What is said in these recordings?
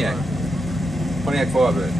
Pontiac. Pontiac Firebird.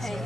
Hey.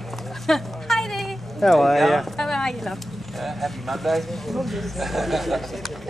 Hi there. How are you? How are you, love? Uh, happy Monday. Who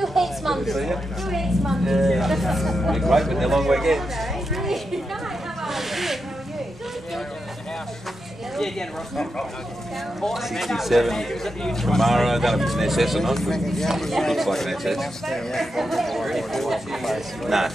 hates Mondays? Who hates Mondays? Yeah. Great, but they're long weekends. Hi, how are you? 67 Camaro, That don't an SS or not, but looks like an SS. No.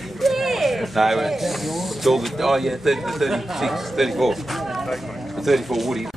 No, it's, all the, oh yeah, 36, 34. 34 Woody.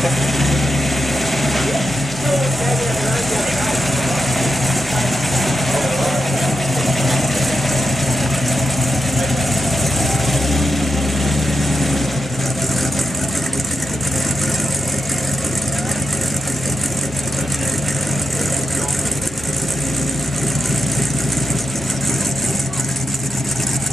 That's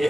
And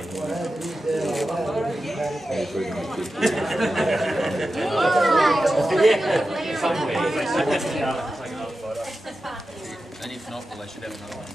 if not, well, they should have another one.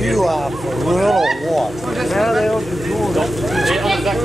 You are for real or what? How the did you do that?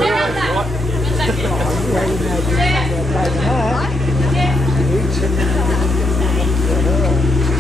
Everyone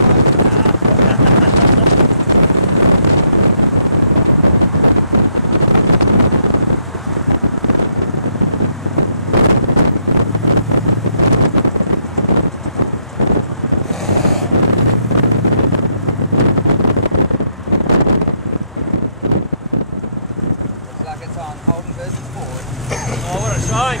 Oh, what a shame.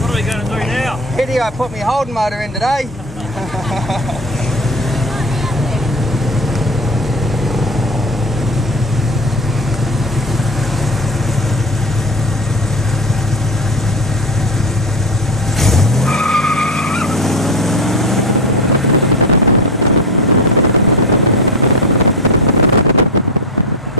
what are we going to do now? Video put my holding motor in today.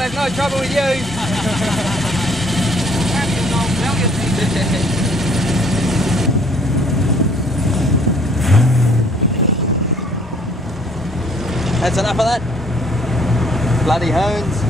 have no trouble with you. That's enough of that. Bloody hones.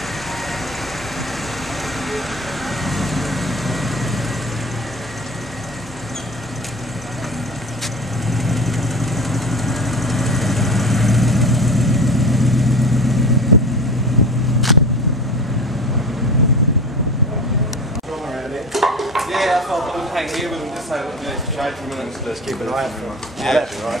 Yeah, I thought. I would hang here with them just so we can trade for a minute. Let's keep an eye out for them. Yeah, that's right.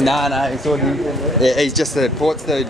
No, no, he's already. Yeah, he's just the port steward.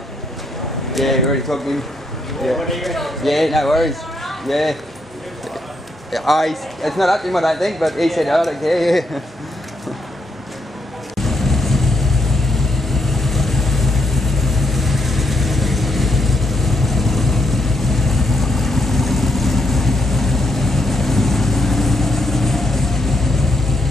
Yeah, already talked to him. Yeah, yeah no worries. Yeah. oh, it's not up to him, I don't think, but he said, oh, I don't care. Yeah.